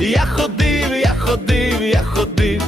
Я ходив, я ходив, я ходив,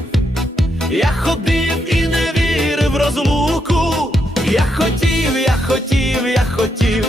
я ходив і не вірив розлуку. Я хотів, я хотів, я хотів,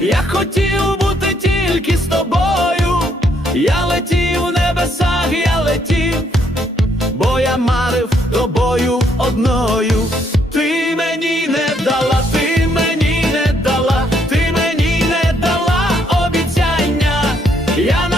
я хотів бути тільки з тобою. Я летів у небесах, я летів, бо я марив тобою одною. Ти мені не дала, ти мені не дала, ти мені не дала обіцяння. Я